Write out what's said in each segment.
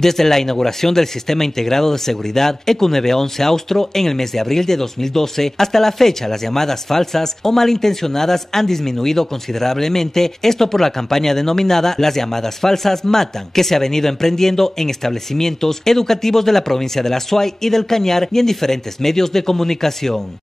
Desde la inauguración del Sistema Integrado de Seguridad EQ911 Austro en el mes de abril de 2012 hasta la fecha, las llamadas falsas o malintencionadas han disminuido considerablemente, esto por la campaña denominada Las llamadas falsas matan, que se ha venido emprendiendo en establecimientos educativos de la provincia de La Suay y del Cañar y en diferentes medios de comunicación.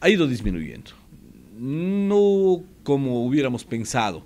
Ha ido disminuyendo, no como hubiéramos pensado.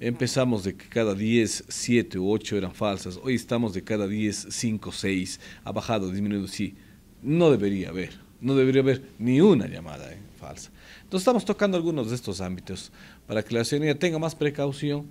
Empezamos de que cada 10, 7 u 8 eran falsas. Hoy estamos de cada 10, 5, 6. Ha bajado, disminuido, sí. No debería haber. No debería haber ni una llamada eh, falsa. Entonces estamos tocando algunos de estos ámbitos para que la ciudadanía tenga más precaución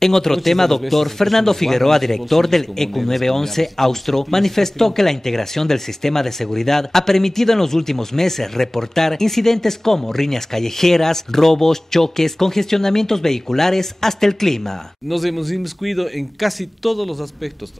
en otro tema, doctor Fernando Figueroa, director del ECU 911 Austro, manifestó que la integración del sistema de seguridad ha permitido en los últimos meses reportar incidentes como riñas callejeras, robos, choques, congestionamientos vehiculares, hasta el clima. Nos hemos inmiscuido en casi todos los aspectos,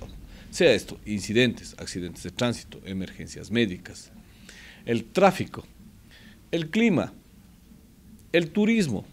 sea esto, incidentes, accidentes de tránsito, emergencias médicas, el tráfico, el clima, el turismo,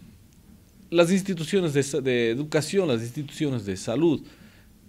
las instituciones de, educación, las instituciones de salud.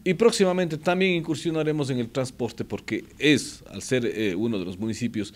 Y próximamente también incursionaremos en el transporte porque es, al ser eh, uno de los municipios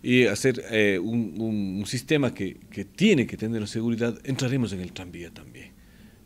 y hacer eh, un, sistema que, que, tiene que tener seguridad, entraremos en el tranvía también.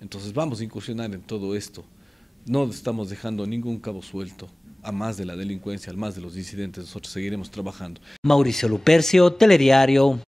Entonces vamos a incursionar en todo esto. No estamos dejando ningún cabo suelto a más de la delincuencia, a más de los incidentes. Nosotros seguiremos trabajando. Mauricio Lupercio, Telediario.